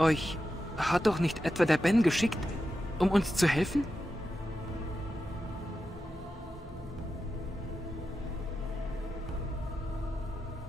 Euch hat doch nicht etwa der Ben geschickt, um uns zu helfen?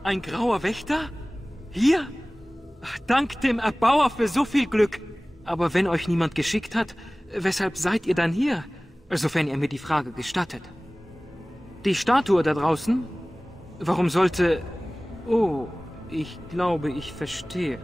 Ein grauer Wächter? Hier? Dank dem Erbauer für so viel Glück. Aber wenn euch niemand geschickt hat, weshalb seid ihr dann hier? Sofern ihr mir die Frage gestattet. Die Statue da draußen? Warum sollte... Oh, ich glaube, ich verstehe.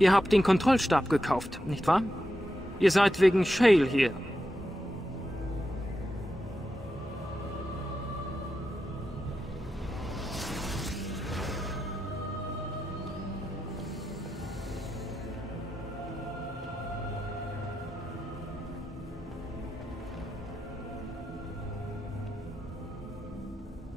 Ihr habt den Kontrollstab gekauft, nicht wahr? Ihr seid wegen Shale hier.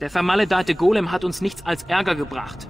Der vermaledeite Golem hat uns nichts als Ärger gebracht.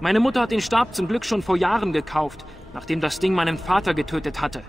Meine Mutter hat den Stab zum Glück schon vor Jahren gekauft, nachdem das Ding meinen Vater getötet hatte.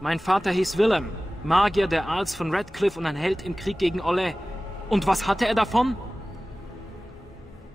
Mein Vater hieß Willem, Magier der Arls von Redcliffe und ein Held im Krieg gegen Olé. Und was hatte er davon?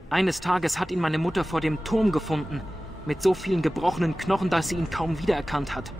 Eines Tages hat ihn meine Mutter vor dem Turm gefunden, mit so vielen gebrochenen Knochen, dass sie ihn kaum wiedererkannt hat.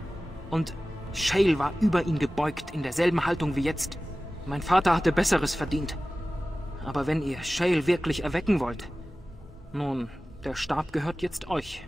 Und Shale war über ihn gebeugt, in derselben Haltung wie jetzt. Mein Vater hatte Besseres verdient. Aber wenn ihr Shale wirklich erwecken wollt, nun, der Stab gehört jetzt euch.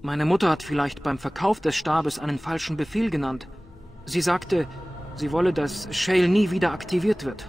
Meine Mutter hat vielleicht beim Verkauf des Stabes einen falschen Befehl genannt. Sie sagte, sie wolle, dass Shale nie wieder aktiviert wird.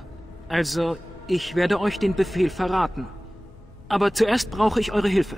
Also, ich werde euch den Befehl verraten. Aber zuerst brauche ich eure Hilfe.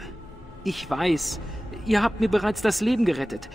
Ich weiß, ihr habt mir bereits das Leben gerettet.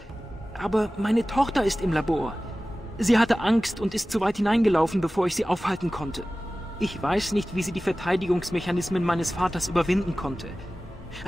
Aber meine Tochter ist im Labor. Sie hatte Angst und ist zu weit hineingelaufen, bevor ich sie aufhalten konnte. Ich weiß nicht, wie sie die Verteidigungsmechanismen meines Vaters überwinden konnte.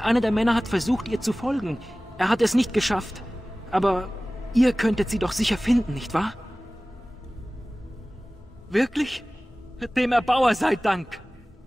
Einer der Männer hat versucht, ihr zu folgen. Er hat es nicht geschafft. Aber ihr könntet sie doch sicher finden, nicht wahr? Wirklich? Dem Erbauer sei Dank.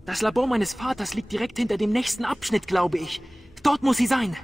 Das Labor meines Vaters liegt direkt hinter dem nächsten Abschnitt, glaube ich. Dort muss sie sein.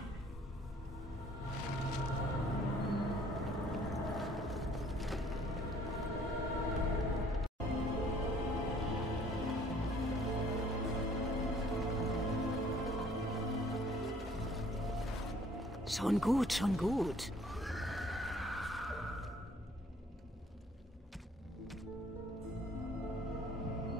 Schon gut, schon gut.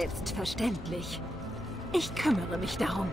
Selbstverständlich. Ich kümmere mich darum.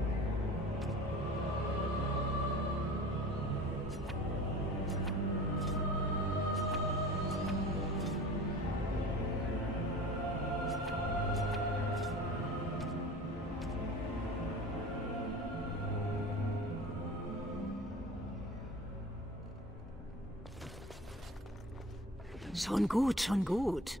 Schon gut, schon gut.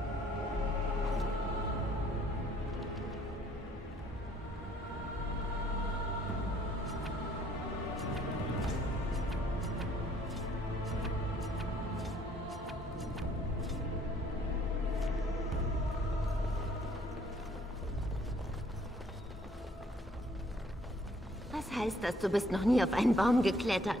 Heißt das, du bist noch nie auf einen Baum geklettert.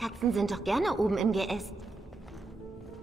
Katzen sind doch gerne oben im Geäst.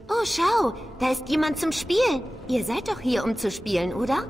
Oh, schau, da ist jemand zum Spielen. Ihr seid doch hier, um zu spielen, oder?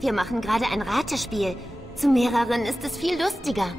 Wir machen gerade ein Ratespiel. Zu mehreren ist es viel lustiger.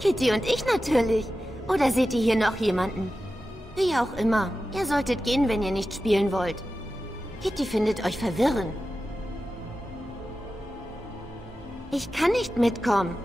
Kitty und ich natürlich. Oder seht ihr hier noch jemanden? Wie auch immer. Ihr solltet gehen, wenn ihr nicht spielen wollt. Kitty findet euch verwirrend. Ich kann nicht mitkommen.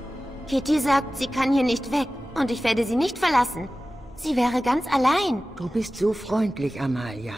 Kitty sagt, sie kann hier nicht weg und ich werde sie nicht verlassen. Sie wäre ganz allein. Du bist so freundlich, Amalia.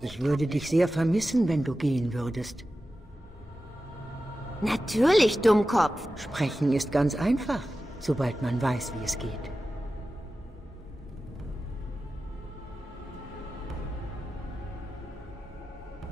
Ich würde dich sehr vermissen, wenn du gehen würdest. Natürlich, Dummkopf. Sprechen ist ganz einfach, sobald man weiß, wie es geht.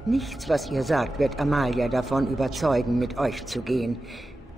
Nichts, was ihr sagt, wird Amalia davon überzeugen, mit euch zu gehen.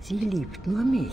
Sie liebt nur mich.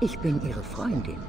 Ich bin ihre Freundin.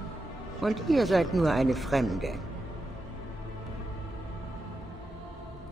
Und ihr seid nur eine Fremde.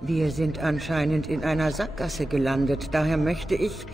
Wir sind anscheinend in einer Sackgasse gelandet, daher möchte ich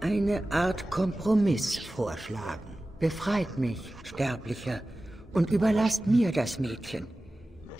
eine Art Kompromiss vorschlagen. Befreit mich, Sterblicher, und überlasst mir das Mädchen.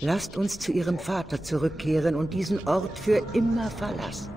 Lasst uns zu ihrem Vater zurückkehren und diesen Ort für immer verlassen.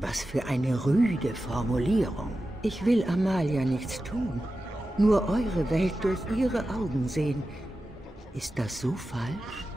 Was für eine rüde Formulierung. Ich will Amalia nichts tun. Nur eure Welt durch ihre Augen sehen. Ist das so falsch?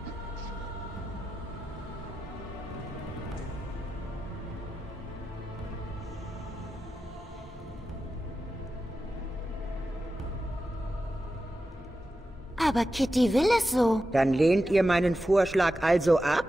Aber Kitty will es so. Dann lehnt ihr meinen Vorschlag also ab?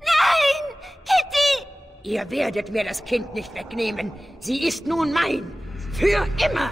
Nein! Kitty! Ihr werdet mir das Kind nicht wegnehmen. Sie ist nun mein. Für immer.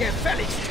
Gefälligst.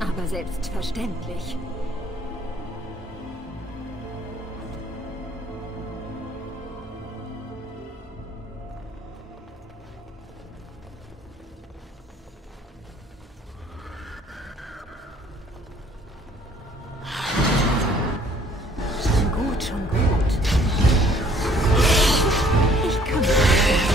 Aber selbstverständlich.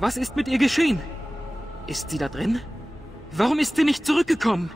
Was ist mit ihr geschehen? Ist sie da drin? Warum ist sie nicht zurückgekommen?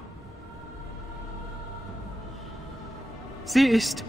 Sie ist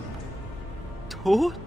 tot?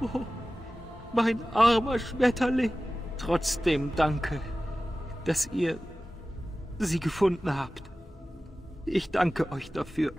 Oh, mein armer Schmetterling. Trotzdem danke, dass ihr sie gefunden habt. Ich danke euch dafür.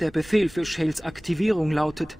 Der Befehl für Shales Aktivierung lautet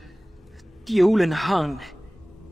Diolen Hang,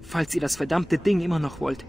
falls ihr das verdammte Ding immer noch wollt.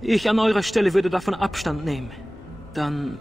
Ich an eurer Stelle würde davon Abstand nehmen. Dann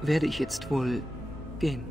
werde ich jetzt wohl gehen.